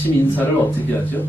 아침 인사를 어떻게 하죠?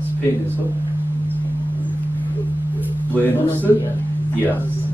스페인에서 부에노스 디아스.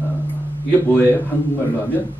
아, 이게 뭐예요? 한국말로 하면.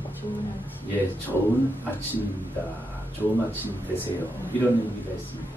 예, 좋은 아침입니다. 좋은 아침 되세요. 이런 의미가 있습니다.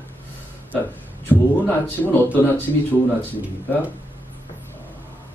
자, 좋은 아침은 어떤 아침이 좋은 아침입니까? 어,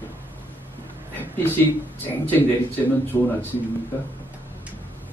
햇빛이 쨍쨍 내리쬐면 좋은 아침입니까?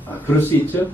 아, 그럴 수 있죠?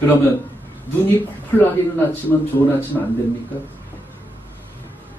그러면 눈이 펄펄 나리는 아침은 좋은 아침 안 됩니까?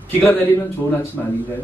비가 내리면 좋은 아침 아닌가요?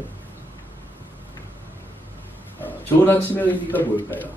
어, 좋은 아침의 의미가 뭘까요?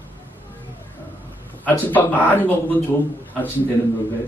아침밥 많이 먹으면 좋은 아침 되는 건가요?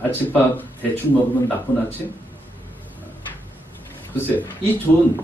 아침밥 대충 먹으면 나쁜 아침? 글쎄, 이 좋은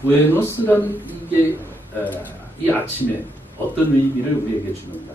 부에노스라는 이게 에, 이 아침에 어떤 의미를 우리에게 주는가?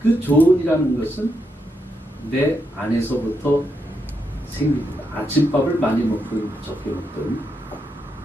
그 좋은이라는 것은 내 안에서부터 생깁니다. 아침밥을 많이 먹든 적게 먹든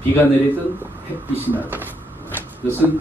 비가 내리든 햇빛이 나든 그것은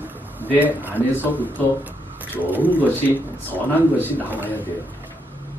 내 안에서부터 좋은 것이 선한 것이 나와야 돼요.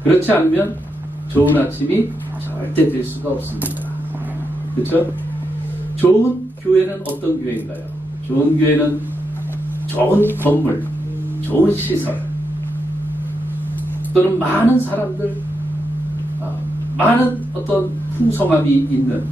그렇지 않으면 좋은 아침이 절대 될 수가 없습니다. 그렇죠? 좋은 교회는 어떤 교회인가요? 좋은 교회는 좋은 건물, 좋은 시설, 또는 많은 사람들, 아, 많은 어떤 풍성함이 있는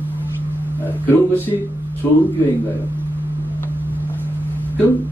아, 그런 것이 좋은 교회인가요? 그럼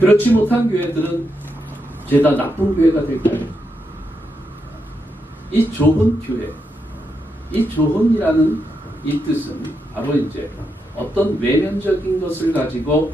그렇지 못한 교회들은 죄다 나쁜 교회가 될까요? 이 좋은 교회, 이 좋은이라는 이 뜻은 바로 이제 어떤 외면적인 것을 가지고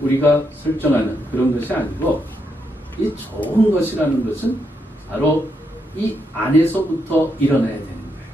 우리가 설정하는 그런 것이 아니고 이 좋은 것이라는 것은 바로 이 안에서부터 일어나야 되는 거예요.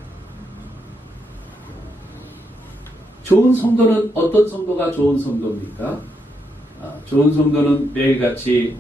좋은 성도는 어떤 성도가 좋은 성도입니까? 아, 좋은 성도는 매일같이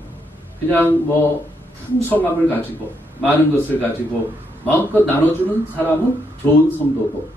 그냥 뭐 풍성함을 가지고 많은 것을 가지고 마음껏 나눠주는 사람은 좋은 성도고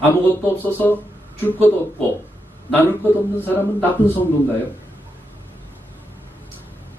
아무것도 없어서 줄 것 없고 나눌 것 없는 사람은 나쁜 성도인가요?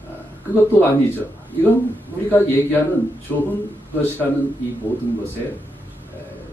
아, 그것도 아니죠. 이건 우리가 얘기하는 좋은 것이라는 이 모든 것의 에,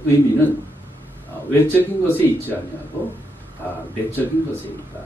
의미는 아, 외적인 것에 있지 아니하고 아, 내적인 것에 있다.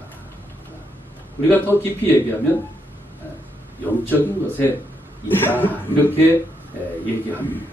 우리가 더 깊이 얘기하면 에, 영적인 것에 있다 이렇게 에, 얘기합니다.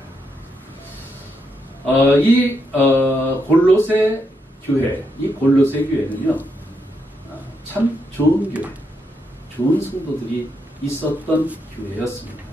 어, 이 어, 골로새 교회, 이 골로새 교회는요 아, 참 좋은 교회, 좋은 성도들이 있었던 교회였습니다.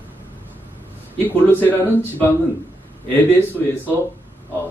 이 골로새라는 지방은 에베소에서 어,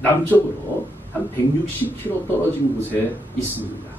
남쪽으로 한 160km 떨어진 곳에 있습니다.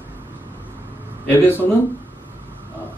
에베소는 어,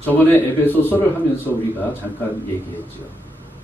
저번에 에베소서를 하면서 우리가 잠깐 얘기했죠.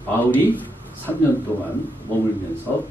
바울이 3년 동안 머물면서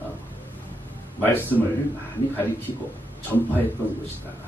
어, 말씀을 많이 가리키고 전파했던 곳이다.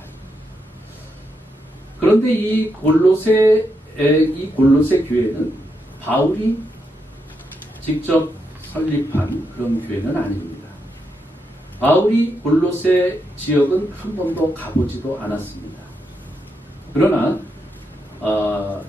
그런데 이 골로새 이 골로새 교회는 바울이 직접 설립한 그런 교회는 아닙니다. 바울이 골로새 지역은 한 번도 가보지도 않았습니다. 그러나 어,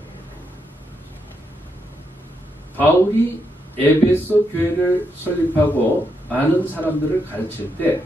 바울이 에베소 교회를 설립하고 많은 사람들을 가르칠 때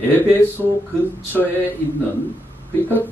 에베소 근처에 있는 그러니까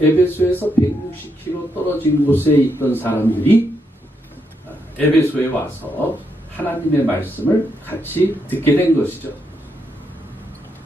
에베소에서 160km 떨어진 곳에 있던 사람들이 에베소에 와서 하나님의 말씀을 같이 듣게 된 것이죠.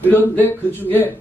그런데 그 중에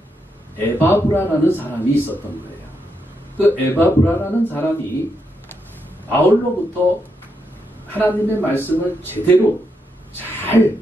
에바브라라는 사람이 있었던 거예요. 그 에바브라라는 사람이 바울로부터 하나님의 말씀을 제대로 잘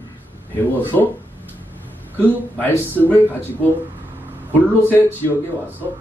배워서 그 말씀을 가지고 골로새 지역에 와서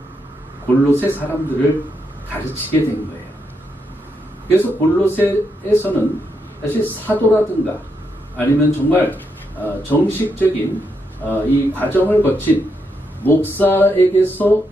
골로새 사람들을 가르치게 된 거예요. 그래서 골로새에서는 사실 사도라든가 아니면 정말 어, 정식적인 어, 이 과정을 거친 목사에게서부터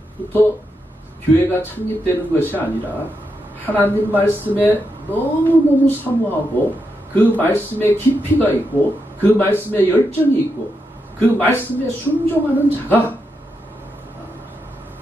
교회가 창립되는 것이 아니라 하나님 말씀에 너무너무 사모하고 그 말씀에 깊이가 있고 그 말씀에 열정이 있고 그 말씀에 순종하는 자가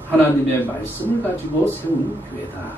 하나님의 말씀을 가지고 세운 교회다.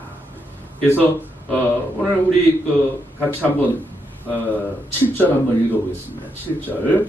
그래서 어, 오늘 우리 그 같이 한번 어, 7절 한번 읽어보겠습니다. 7절.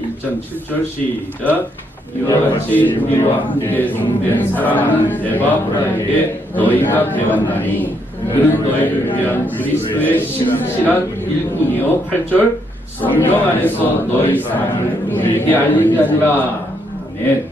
1장 7절 시작. 이와 같이 우리와 함께 종된 사랑하는 에바브라에게 너희가 배웠나니 그는 너희를 위한 그리스도의 신실한 일꾼이요. 8절. 성령 안에서 너희 사랑을 우리에게 알린 게 아니라. 아멘.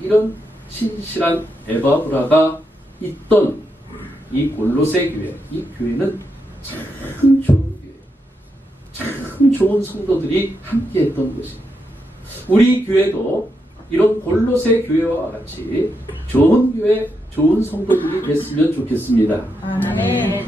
이런 신실한 에바브라가 있던 이 골로새 교회, 이 교회는 참 좋은 교회, 참 좋은 성도들이 함께했던 것입니다. 우리 교회도 이런 골로새 교회와 같이 좋은 교회, 좋은 성도들이 됐으면 좋겠습니다. 아멘.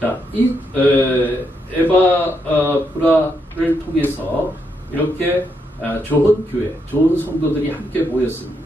자, 이 에, 에바브라를 통해서 이렇게 아, 좋은 교회, 좋은 성도들이 함께 모였습니다.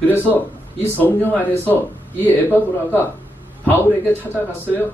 그래서 이 성령 안에서 이 에바브라가 바울에게 찾아갔어요.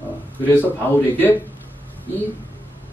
어, 그래서 바울에게 이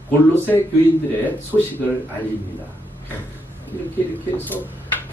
골로새 교인들의 소식을 알립니다. 이렇게 이렇게 해서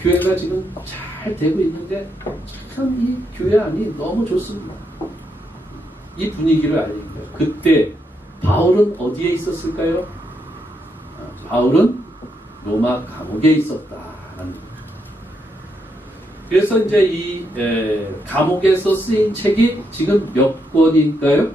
교회가 지금 잘 되고 있는데 참 이 교회 안이 너무 좋습니다. 이 분위기를 거예요. 그때 바울은 어디에 있었을까요? 어, 바울은 로마 감옥에 거예요. 그래서 이제 이 에, 감옥에서 쓰인 책이 지금 몇 권일까요?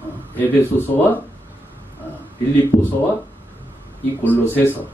어, 에베소서와 어, 빌립보서와 이 골로새서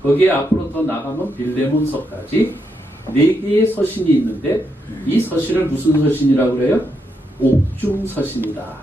거기에 앞으로 더 나가면 빌레몬서까지 네 개의 서신이 있는데 이 서신을 무슨 서신이라고 그래요? 옥중 서신이다.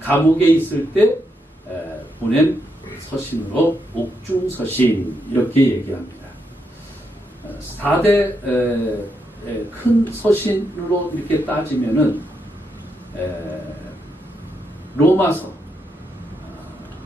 감옥에 있을 때 에, 보낸 서신으로 옥중 서신 이렇게 얘기합니다. 4대 큰 서신으로 이렇게 따지면은 에, 로마서,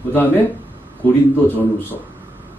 그 다음에 고린도 전후서,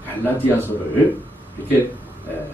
갈라디아서를 이렇게 에,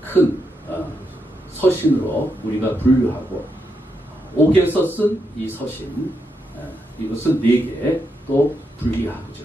큰 어, 서신으로 우리가 분류하고 옥에서 쓴 이 서신 에, 이것은 네 개 또 분리하죠.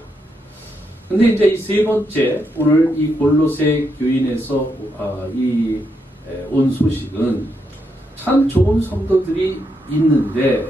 근데 이제 이 세 번째 오늘 이 골로새 교인에서 아, 이온 소식은 참 좋은 성도들이 있는데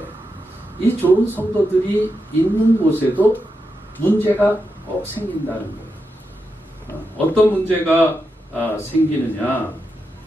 이 좋은 성도들이 있는 곳에도 문제가 꼭 생긴다는 거예요. 어, 어떤 문제가 아, 생기느냐?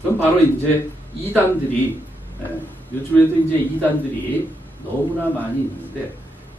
그건 바로 이제 이단들이 에, 요즘에도 이제 이단들이 너무나 많이 있는데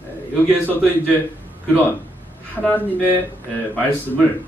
에, 여기에서도 이제 그런 하나님의 에, 말씀을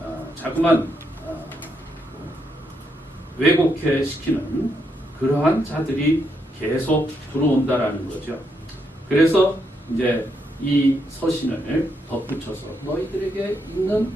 어, 자꾸만 어, 왜곡해 시키는 그러한 자들이 계속 들어온다라는 거죠. 그래서 이제 이 서신을 덧붙여서 너희들에게 있는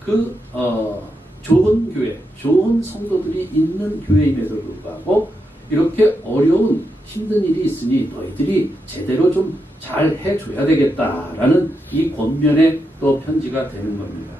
그 어, 좋은 교회, 좋은 성도들이 있는 교회임에도 불구하고 이렇게 어려운 힘든 일이 있으니 너희들이 제대로 좀 잘 해줘야 되겠다라는 이 권면의 또 편지가 되는 겁니다.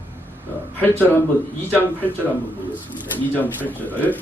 어, 8절 한번 2장 8절 한번 보겠습니다. 2장 8절을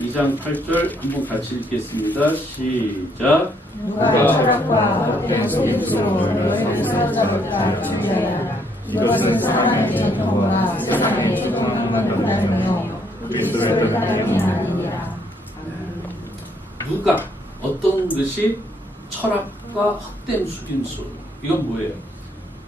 2장 8절 한번 같이 읽겠습니다. 시작. 누가 철학과 사로잡을까 주의하라. 이것은 사람의 전통과 세상의 조동함과 다르며 그리스도를 따름이 아니니라. 누가 어떤 것이 철학과 헛된 숙임수 이건 뭐예요?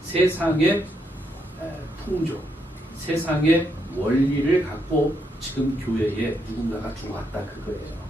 세상의 에, 풍조, 세상의 원리를 갖고 지금 교회에 누군가가 들어왔다 그거예요.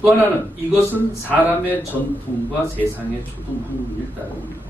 또 하나는 이것은 사람의 전통과 세상의 초등 학문일 따릅니다.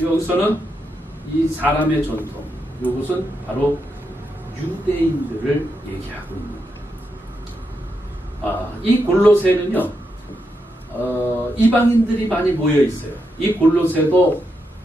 여기서는 이 사람의 전통, 이것은 바로 유대인들을 얘기하고 있는 거예요. 아, 이 골로새는요, 어, 이방인들이 많이 모여 있어요. 이 골로새도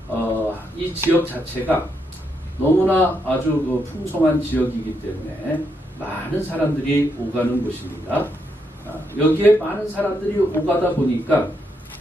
어, 이 지역 자체가 너무나 아주 그 풍성한 지역이기 때문에 많은 사람들이 오가는 곳입니다. 아, 여기에 많은 사람들이 오가다 보니까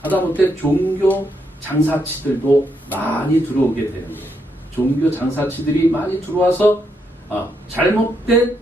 하다못해 종교 장사치들도 많이 들어오게 되는 거예요. 종교 장사치들이 많이 들어와서 아, 잘못된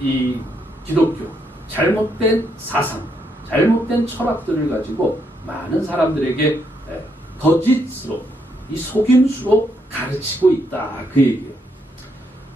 이 기독교, 잘못된 사상, 잘못된 철학들을 가지고 많은 사람들에게 에, 거짓으로 이 속임수로 가르치고 있다 그 얘기예요.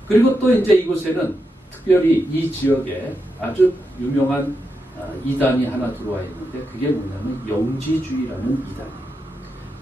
그리고 또 이제 이곳에는 특별히 이 지역에 아주 유명한 아, 이단이 하나 들어와 있는데 그게 뭐냐면 영지주의라는 이단이에요.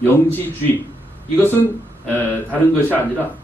영지주의 이것은 에, 다른 것이 아니라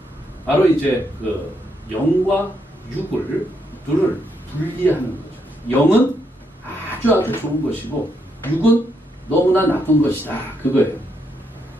바로 이제 그 영과 육을 둘을 분리하는 거죠. 영은 아주 아주 좋은 것이고 육은 너무나 나쁜 것이다. 그거예요.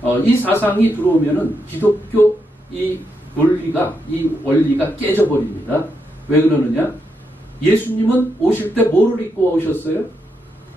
어, 이 사상이 들어오면은 기독교 이 논리가 이 원리가 깨져버립니다. 왜 그러느냐? 예수님은 오실 때 뭐를 입고 오셨어요?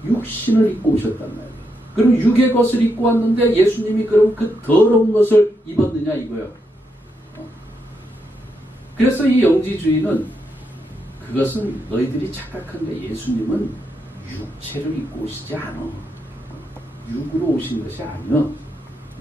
육신을 입고 오셨단 말이에요. 그럼 육의 것을 입고 왔는데 예수님이 그럼 그 더러운 것을 입었느냐 이거요. 어. 그래서 이 영지주의는 그것은 너희들이 착각한 게 예수님은 육체를 입고 오시지 않아. 육으로 오신 것이 아니요.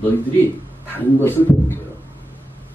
너희들이 다른 것을 본 거예요.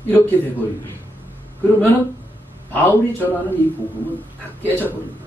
이렇게 돼버리는 거예요. 그러면은 바울이 전하는 이 복음은 다 깨져버린 거예요.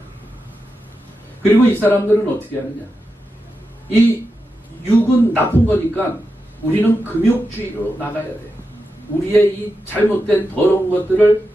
그리고 이 사람들은 어떻게 하느냐? 이 육은 나쁜 거니까 우리는 금욕주의로 나가야 돼. 우리의 이 잘못된 더러운 것들을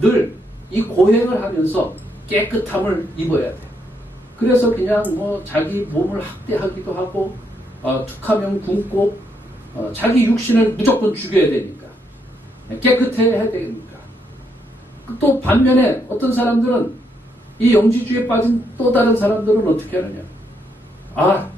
늘 이 고행을 하면서 깨끗함을 입어야 돼. 그래서 그냥 뭐 자기 몸을 학대하기도 하고 어, 툭하면 굶고 어, 자기 육신을 무조건 죽여야 되니까. 깨끗해야 되니까. 또 반면에 어떤 사람들은 이 영지주의에 빠진 또 다른 사람들은 어떻게 하느냐? 아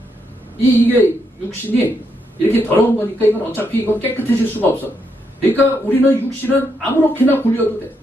이, 이게 육신이 이렇게 더러운 거니까 이건 어차피 이건 깨끗해질 수가 없어. 그러니까 우리는 육신은 아무렇게나 굴려도 돼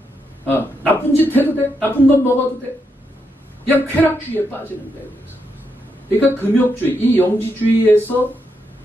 어, 나쁜 짓 해도 돼 나쁜 건 먹어도 돼 그냥 쾌락주의에 빠지는 거예요 그러니까 금욕주의, 이 영지주의에서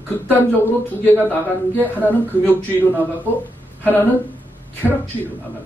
극단적으로 두 개가 나가는 게 하나는 금욕주의로 나가고 하나는 쾌락주의로 나가는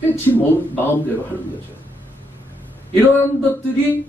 거예요. 지 마음대로 하는 거죠. 이러한 것들이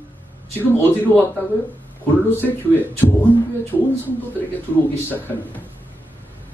지금 어디로 왔다고요? 골로새 교회, 좋은 교회, 좋은 성도들에게 들어오기 시작하는 거예요.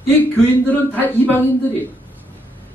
이 교인들은 다 이방인들이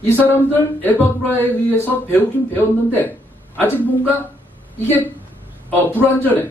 이 사람들 에바브라에 의해서 배우긴 배웠는데 아직 뭔가 이게 어, 불완전해.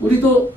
우리도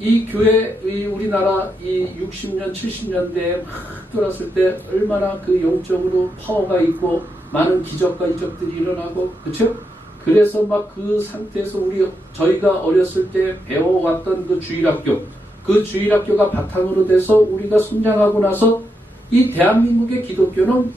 이 교회의 우리나라 이 60년, 70년대에 막 돌았을 때 얼마나 그 영적으로 파워가 있고 많은 기적과 이적들이 일어나고 그렇죠? 그래서 막 그 상태에서 우리 저희가 어렸을 때 배워왔던 그 주일학교 그 주일학교가 바탕으로 돼서 우리가 성장하고 나서 이 대한민국의 기독교는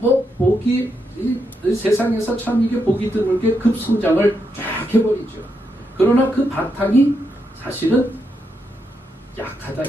뭐 복이 이 세상에서 참 이게 복이 드물게 급성장을 쫙 해버리죠. 그러나 그 바탕이 사실은 약하다.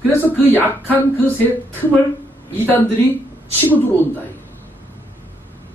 그래서 그 약한 그새 틈을 이단들이 치고 들어온다.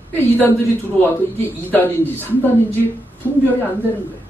그러니까 이단들이 들어와도 이게 2단인지 3단인지 분별이 안 되는 거예요.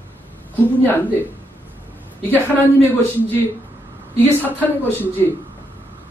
구분이 안 돼요. 이게 하나님의 것인지 이게 사탄의 것인지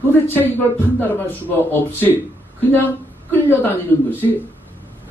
도대체 이걸 판단할 수가 없이 그냥 끌려다니는 것이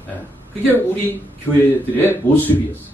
예, 그게 우리 교회들의 모습이었어요.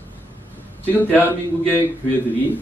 지금 대한민국의 교회들이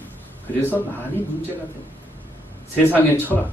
그래서 많이 문제가 돼요. 세상의 철학,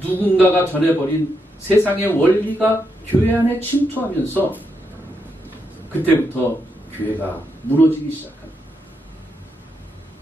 누군가가 전해버린 세상의 원리가 교회 안에 침투하면서 그때부터 교회가 무너지기 시작합니다.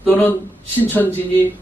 또는 신천진이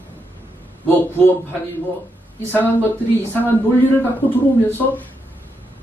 뭐 구원판이 뭐 이상한 것들이 이상한 논리를 갖고 들어오면서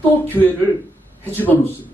또 교회를 해집어 놓습니다.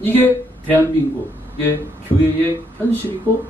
이게 대한민국의 교회의 현실이고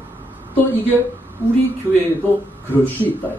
또 이게 우리 교회에도 그럴 수 있다.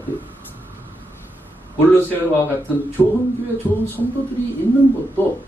골로새와 같은 좋은 교회, 좋은 성도들이 있는 곳도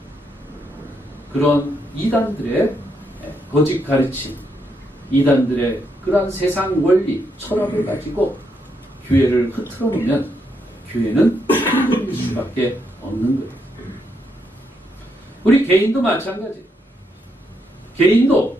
그런 이단들의 거짓 가르침, 이단들의 그러한 세상 원리, 철학을 가지고 교회를 흐트러 놓으면 교회는 흔들릴 수밖에 없는 거예요. 우리 개인도 마찬가지. 개인도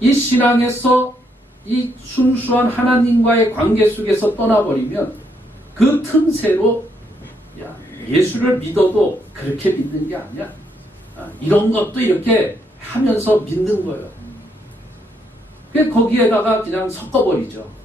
이 신앙에서 이 순수한 하나님과의 관계 속에서 떠나버리면 그 틈새로 야, 예수를 믿어도 그렇게 믿는 게 아니야. 아, 이런 것도 이렇게 하면서 믿는 거예요. 그 거기에다가 그냥 섞어버리죠.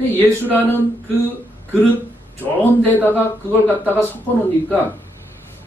예수라는 그 그릇 좋은 데다가 그걸 갖다가 섞어 놓으니까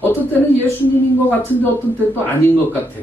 어떤 때는 예수님인 것 같은데 어떤 때는 또 아닌 것 같아.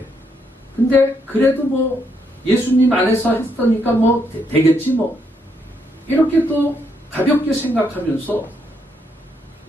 근데 그래도 뭐 예수님 안에서 했으니까 뭐 되, 겠지뭐 이렇게 또 가볍게 생각하면서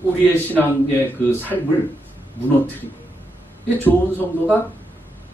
우리의 신앙의 그 삶을 무너뜨리고 좋은 성도가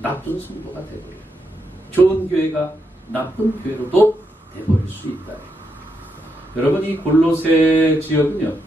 나쁜 성도가 되버려요. 좋은 교회가 나쁜 교회로도 돼버릴 수 있다. 여러분 이 골로새 지역은요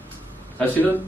사실은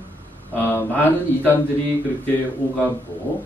아, 많은 이단들이 그렇게 오가고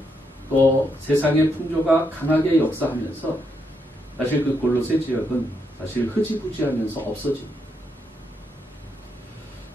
또 세상의 풍조가 강하게 역사하면서 사실 그 골로새 지역은 사실 흐지부지하면서 없어집니다.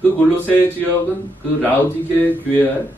그 골로새 지역은 그 라우디게 교회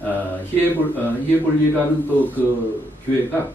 아, 히에볼 아, 히에볼리라는 또 그 교회가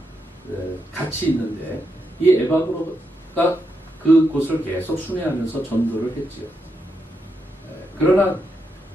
에, 같이 있는데 이 에바브로가 그 곳을 계속 순회하면서 전도를 했지요. 에, 그러나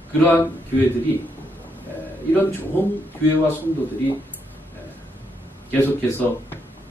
그러한 교회들이 에, 이런 좋은 교회와 성도들이 에, 계속해서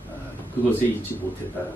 아, 그것에 있지 못했다는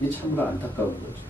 이 참으로 안타까운 거죠.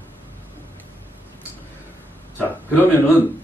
자 그러면은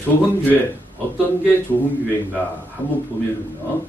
좋은 교회 어떤 게 좋은 교회인가 한번 보면은요.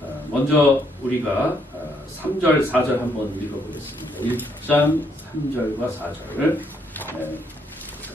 어, 먼저 우리가 어, 3절, 4절 한번 읽어보겠습니다. 1장 3절과 4절을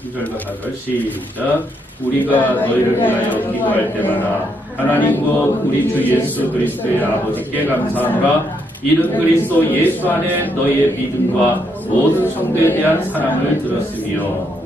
3절과 4절 시작. 우리가 너희를 위하여 기도할 때마다 하나님과 우리 주 예수 그리스도의 아버지께 감사하노라 이는 그리스도 예수 안에 너희의 믿음과 모든 성도에 대한 사랑을 들었으며.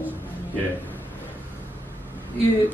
예. 이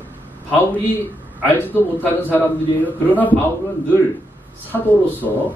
바울이 알지도 못하는 사람들이에요. 그러나 바울은 늘 사도로서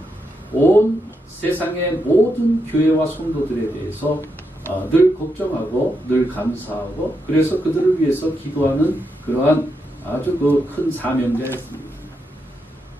온 세상의 모든 교회와 성도들에 대해서 어, 늘 걱정하고 늘 감사하고 그래서 그들을 위해서 기도하는 그러한 아주 그 큰 사명자였습니다.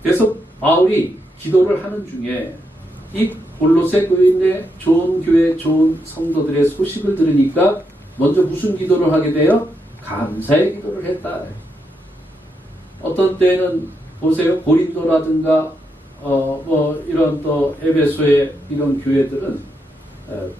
그래서 바울이 기도를 하는 중에 이 골로새 교인의 좋은 교회, 좋은 성도들의 소식을 들으니까 먼저 무슨 기도를 하게 돼요? 감사의 기도를 했다. 어떤 때는 보세요 고린도라든가 어 뭐 이런 또 에베소의 이런 교회들은 에,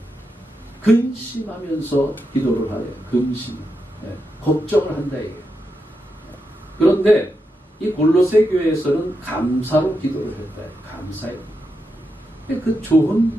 근심하면서 기도를 하래요. 근심, 예, 걱정을 한다 이게. 그런데 이 골로새 교회에서는 감사로 기도를 했다. 감사해. 그 좋은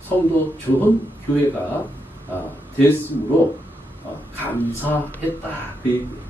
성도, 좋은 교회가 아, 됐으므로 어, 감사했다. 그 얘기예요.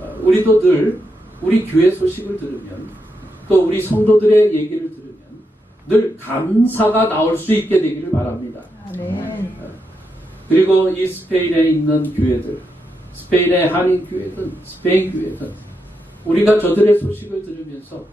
어, 우리도 늘 우리 교회 소식을 들으면 또 우리 성도들의 얘기를 들으면 늘 감사가 나올 수 있게 되기를 바랍니다. 아멘. 그리고 이 스페인에 있는 교회들, 스페인의 한인 교회든 스페인 교회든 우리가 저들의 소식을 들으면서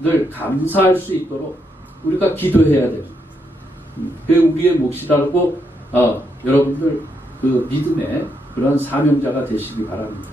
늘 감사할 수 있도록 우리가 기도해야 됩니다. 음, 그게 우리의 몫이라고 어, 여러분들 그 믿음의 그런 사명자가 되시기 바랍니다.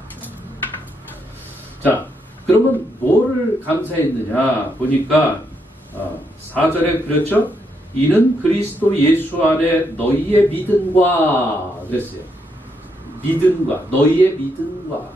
자, 그러면 뭐를 감사했느냐 보니까 어, 4절에 그렇죠? 이는 그리스도 예수 안에 너희의 믿음과 그랬어요. 믿음과 너희의 믿음과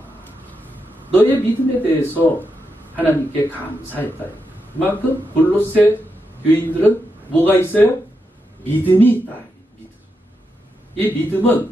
너희의 믿음에 대해서 하나님께 감사했다. 그만큼 골로새 교인들은 뭐가 있어요? 믿음이 있다. 믿음. 이 믿음은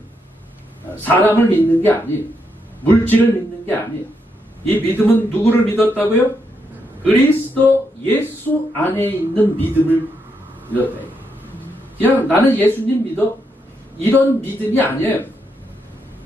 사람을 믿는 게 아니에요. 물질을 믿는 게 아니에요. 이 믿음은 누구를 믿었다고요? 그리스도 예수 안에 있는 믿음을 믿었다. 그냥 나는 예수님 믿어. 이런 믿음이 아니에요.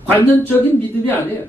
관념적인 믿음이 아니에요.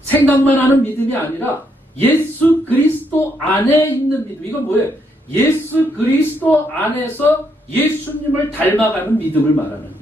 생각만 하는 믿음이 아니라 예수 그리스도 안에 있는 믿음. 이건 뭐예요? 예수 그리스도 안에서 예수님을 닮아가는 믿음을 말하는 거예요.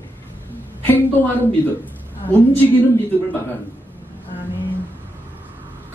행동하는 믿음, 움직이는 믿음을 말하는 거예요.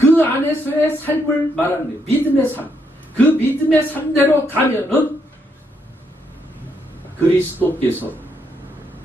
그 안에서의 삶을 말하는 거예요. 믿음의 삶. 그 믿음의 삶대로 가면은 그리스도께서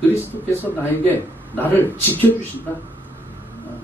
그리스도께서 나에게 나를 지켜주신다. 어.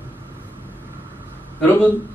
여러분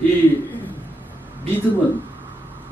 이 믿음은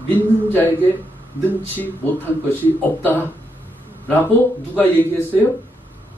믿는 자에게 능치 못한 것이 없다라고 누가 얘기했어요?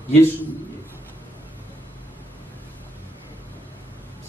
예수님이 얘기해요.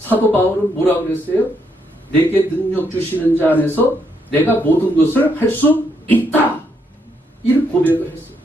사도 바울은 뭐라 그랬어요? 내게 능력 주시는 자 안에서 내가 모든 것을 할 수 있다. 이런 고백을 했어요.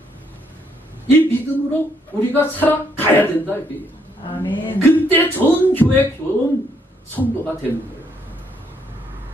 이 믿음으로 우리가 살아가야 된다. 이게. 아멘. 그때 좋은 교회, 좋은 성도가 되는 거예요.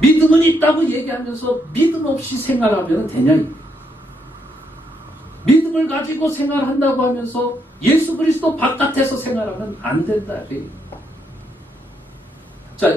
믿음은 있다고 얘기하면서 믿음 없이 생활하면 되냐? 믿음을 가지고 생활한다고 하면서 예수 그리스도 바깥에서 생활하면 안 된다. 이게. 자,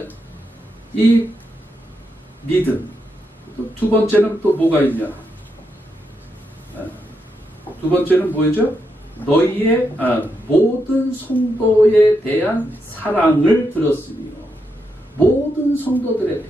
이 믿음. 또두 번째는 또 뭐가 있냐? 아, 두 번째는 뭐죠? 너희의 아, 모든 성도에 대한 사랑을 들었으며 모든 성도들에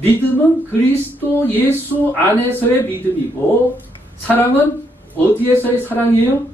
믿음은 그리스도 예수 안에서의 믿음이고 사랑은 어디에서의 사랑이에요?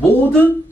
모든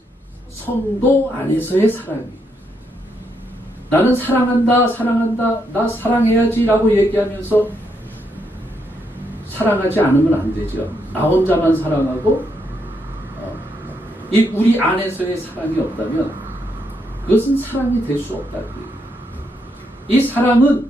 성도 안에서의 사랑이에요. 나는 사랑한다, 사랑한다, 나 사랑해야지 라고 얘기하면서 사랑하지 않으면 안 되죠. 나 혼자만 사랑하고 어, 이 우리 안에서의 사랑이 없다면 그것은 사랑이 될 수 없다. 이 사랑은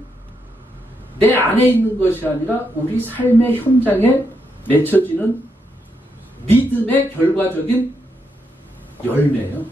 내 안에 있는 것이 아니라 우리 삶의 현장에 맺혀지는 믿음의 결과적인 열매예요.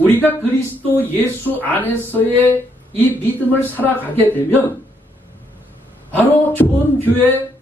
우리가 그리스도 예수 안에서의 이 믿음을 살아가게 되면 바로 좋은 교회,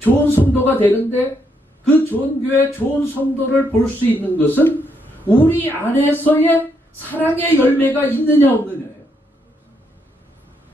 좋은 성도가 되는데 그 좋은 교회, 좋은 성도를 볼 수 있는 것은 우리 안에서의 사랑의 열매가 있느냐 없느냐예요.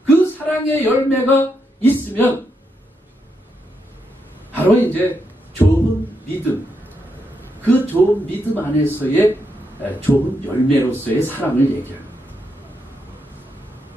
그 사랑의 열매가 있으면 바로 이제 좋은 믿음, 그 좋은 믿음 안에서의 좋은 열매로서의 사랑을 얘기합니다.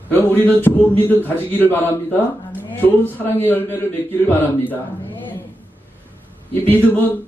그럼 우리는 좋은 믿음 가지기를 바랍니다. 아멘. 좋은 사랑의 열매를 맺기를 바랍니다. 아멘. 이 믿음은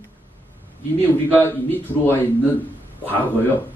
이미 우리가 이미 들어와 있는 과거요.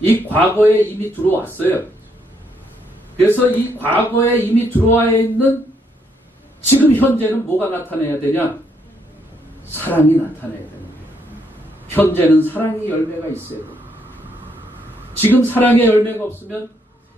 이 과거에 이미 들어왔어요. 그래서 이 과거에 이미 들어와 있는 지금 현재는 뭐가 나타내야 되냐? 사랑이 나타내야 거예요. 현재는 사랑의 열매가 있어야 돼요. 지금 사랑의 열매가 없으면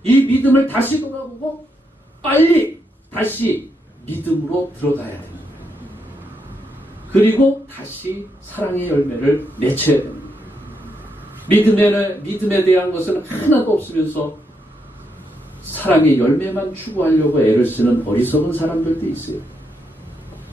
이 믿음을 다시 돌아보고 빨리 다시 믿음으로 들어가야 됩니다. 그리고 다시 사랑의 열매를 맺혀야 됩니다. 믿음에, 믿음에 대한 것은 하나도 없으면서 사랑의 열매만 추구하려고 애를 쓰는 어리석은 사람들도 있어요.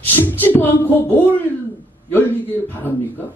쉽지도 않고 뭘 열리길 바랍니까?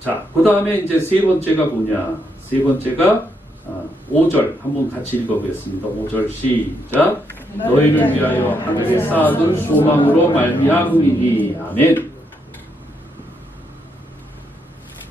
자, 그 다음에 이제 세 번째가 뭐냐? 세 번째가 어, 5절 한번 같이 읽어보겠습니다. 5절 시작. 너희를 위하여 하늘에 쌓아둔 소망으로 말미암으니 아멘.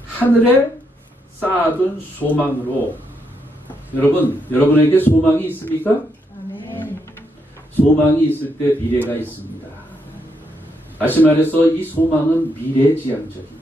하늘에 쌓아둔 소망으로 여러분 여러분에게 소망이 있습니까? 아멘. 소망이 있을 때 미래가 있습니다. 다시 말해서 이 소망은 미래지향적입니다.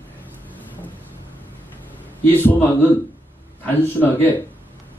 이 소망은 단순하게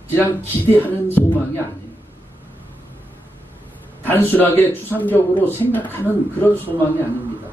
그냥 기대하는 소망이 아니에요. 단순하게 추상적으로 생각하는 그런 소망이 아닙니다.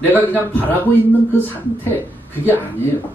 내가 그냥 바라고 있는 그 상태, 그게 아니에요.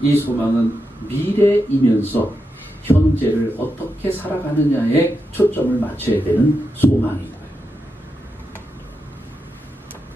이 소망은 미래이면서 현재를 어떻게 살아가느냐에 초점을 맞춰야 되는 소망이다.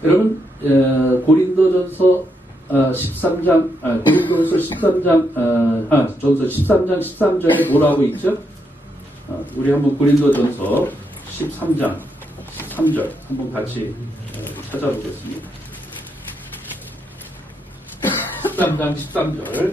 여러분 에, 고린도전서 어, 13장 아, 고린도전서 13장 어, 아, 전서 13장 13절에 뭐라고 있죠? 어, 우리 한번 고린도 전서 13장 13절 한번 같이 에, 찾아보겠습니다. 13장 13절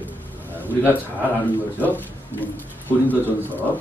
아, 우리가 잘 아는 거죠. 한번 고린도 전서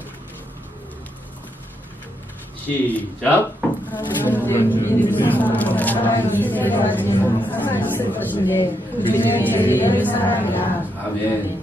시작. 아멘.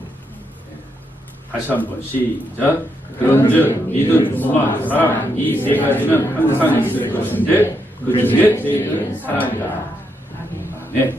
다시 한번 시작. 그런즉 믿음, 소망, 사랑 이 세 가지는 항상 있을 것인데 그 중에 제일은 사랑이다. 아멘.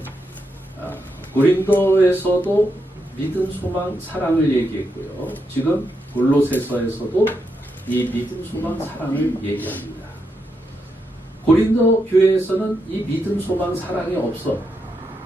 아, 고린도에서도 믿음, 소망, 사랑을 얘기했고요. 지금 골로새서에서도 이 믿음, 소망, 사랑을 얘기합니다. 고린도 교회에서는 이 믿음, 소망, 사랑이 없어.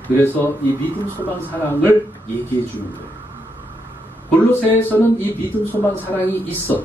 그래서 이 믿음, 소망, 사랑을 얘기해 주는 거예요. 골로새에서는 이 믿음, 소망, 사랑이 있어.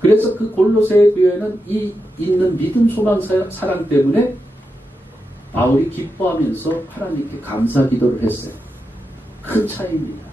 그래서 그 골로새 교회는 이 있는 믿음, 소망, 사- 사랑 때문에 바울이 기뻐하면서 하나님께 감사 기도를 했어요. 큰 차이입니다.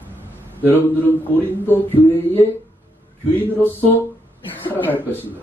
여러분들은 고린도 교회의 교인으로서 살아갈 것인가?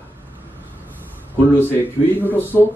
골로새 교인으로서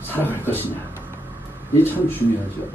살아갈 것이냐? 이게 참 중요하죠.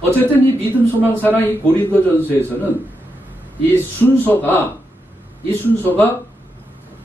어쨌든 이 믿음, 소망, 사랑 이 고린도 전서에서는 이 순서가 이 순서가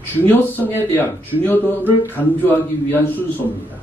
중요성에 대한 중요도를 강조하기 위한 순서입니다.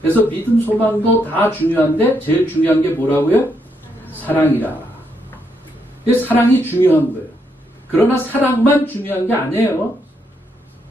그래서 믿음, 소망도 다 중요한데 제일 중요한 게 뭐라고요? 사랑이라. 이 사랑이 중요한 거예요. 그러나 사랑만 중요한 게 아니에요.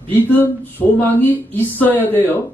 믿음, 소망이 있어야 돼요.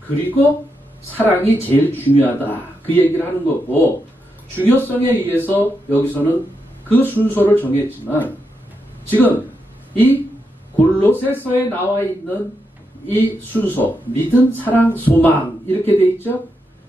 그리고 사랑이 제일 중요하다. 그 얘기를 하는 거고 중요성에 의해서 여기서는 그 순서를 정했지만 지금 이 골로새서에 나와 있는 이 순서 믿음, 사랑, 소망 이렇게 돼 있죠.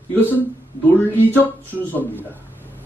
이것은 논리적 순서입니다.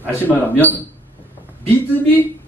다시 말하면 믿음이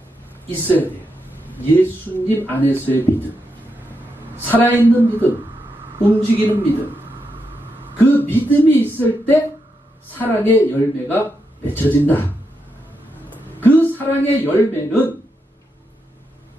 있어야 돼요. 예수님 안에서의 믿음, 살아있는 믿음, 움직이는 믿음. 그 믿음이 있을 때 사랑의 열매가 맺혀진다. 그 사랑의 열매는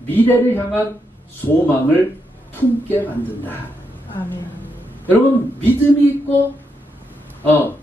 미래를 향한 소망을 품게 만든다. 아멘. 여러분 믿음이 있고 어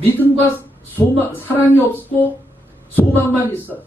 믿음과 소망 사랑이 없고 소망만 있어.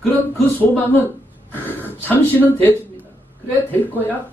그런 그 소망은 잠시는 되집니다. 그래 될 거야.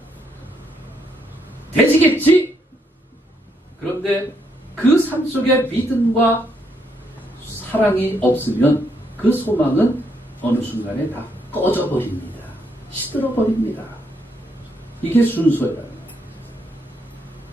되지겠지. 그런데 그 삶 속에 믿음과 사랑이 없으면 그 소망은 어느 순간에 다 꺼져 버립니다. 시들어 버립니다. 이게 순서예요.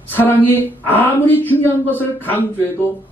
사랑이 아무리 중요한 것을 강조해도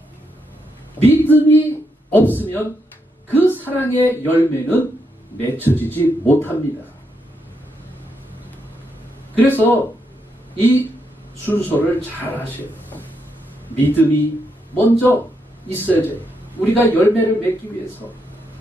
믿음이 없으면 그 사랑의 열매는 맺혀지지 못합니다. 그래서 이 순서를 잘 하셔야 돼요. 믿음이 먼저 있어야죠. 우리가 열매를 맺기 위해서,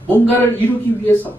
뭔가를 이루기 위해서,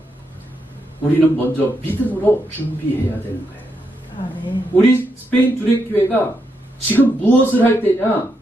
우리는 먼저 믿음으로 준비해야 되는 거예요. 아멘. 우리 스페인 두레교회가 지금 무엇을 할 때냐?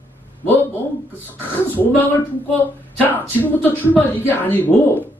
뭐, 뭐, 큰 소망을 품고, 자, 지금부터 출발 이게 아니고,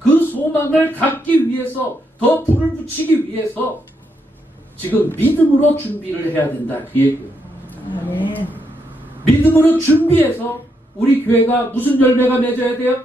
그 소망을 갖기 위해서, 더 불을 붙이기 위해서, 지금 믿음으로 준비를 해야 된다. 그 얘기예요. 아멘. 믿음으로 준비해서, 우리 교회가 무슨 열매가 맺어야 돼요?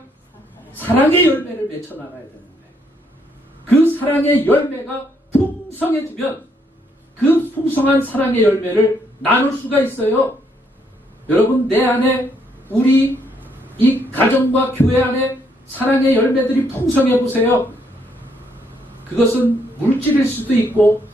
사랑의 열매를 맺혀 나가야 되는 거예요. 그 사랑의 열매가 풍성해지면, 그 풍성한 사랑의 열매를 나눌 수가 있어요. 여러분, 내 안에, 우리 이 가정과 교회 안에 사랑의 열매들이 풍성해 보세요. 그것은 물질일 수도 있고,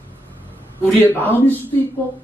우리의 마음일 수도 있고,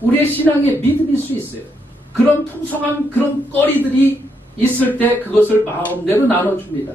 우리의 신앙의 믿음일 수 있어요. 그런 풍성한 그런 거리들이 있을 때 그것을 마음대로 나눠줍니다.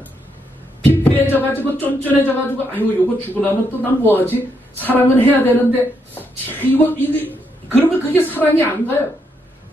피폐해져가지고 쫀쫀해져가지고 아유 요거 주고 나면 또 난 뭐하지? 사랑은 해야 되는데 치, 이거 이거 그러면 그게 사랑이 안 가요.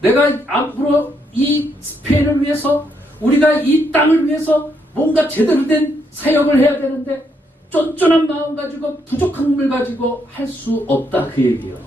내가 앞으로 이 스페인을 위해서 우리가 이 땅을 위해서 뭔가 제대로 된 사역을 해야 되는데 쫀쫀한 마음 가지고 부족한 물 가지고 할 수 없다 그 얘기예요.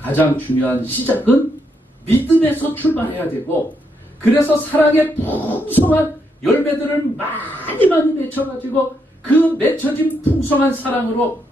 가장 중요한 시작은 믿음에서 출발해야 되고 그래서 사랑의 풍성한 열매들을 많이 많이 맺혀가지고 그 맺혀진 풍성한 사랑으로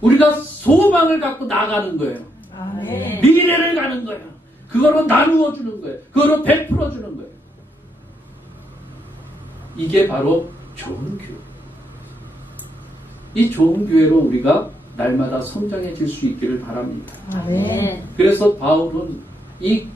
우리가 소망을 갖고 나가는 거예요. 아멘. 미래를 가는 거예요. 그거로 나누어 주는 거예요. 그거로 베풀어 주는 거예요. 이게 바로 좋은 교회. 이 좋은 교회로 우리가 날마다 성장해질 수 있기를 바랍니다. 아멘. 그래서 바울은 이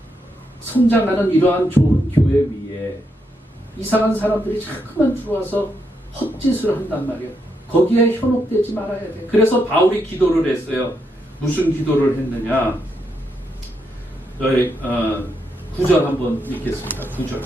성장하는 이러한 좋은 교회 위에 이상한 사람들이 자꾸만 들어와서 헛짓을 한단 말이에요. 거기에 현혹되지 말아야 돼. 그래서 바울이 기도를 했어요. 무슨 기도를 했느냐? 저희 어, 구절 한번 읽겠습니다. 구절.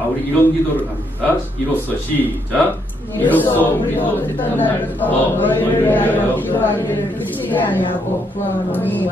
바울이 이런 기도를 합니다. 이로써 시작. 이로써 우리도 듣던 날부터 너희를 위하여 기도하기를 그치게 아니하고 구하노니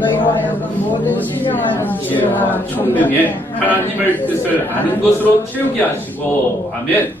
너희로 하여금 모든 신령한 지혜와 총명에 하나님을 뜻을 아는 것으로 채우게 하시고 아멘.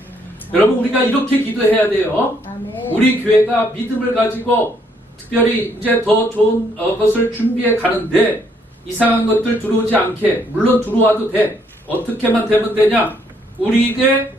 여러분 우리가 이렇게 기도해야 돼요. 우리 교회가 믿음을 가지고 특별히 이제 더 좋은 어, 것을 준비해 가는데 이상한 것들 들어오지 않게 물론 들어와도 돼. 어떻게만 되면 되냐? 우리에게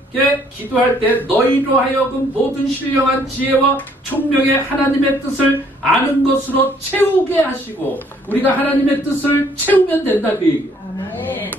기도할 때 너희로 하여금 모든 신령한 지혜와 총명의 하나님의 뜻을 아는 것으로 채우게 하시고 우리가 하나님의 뜻을 채우면 된다 그 얘기야. 아멘.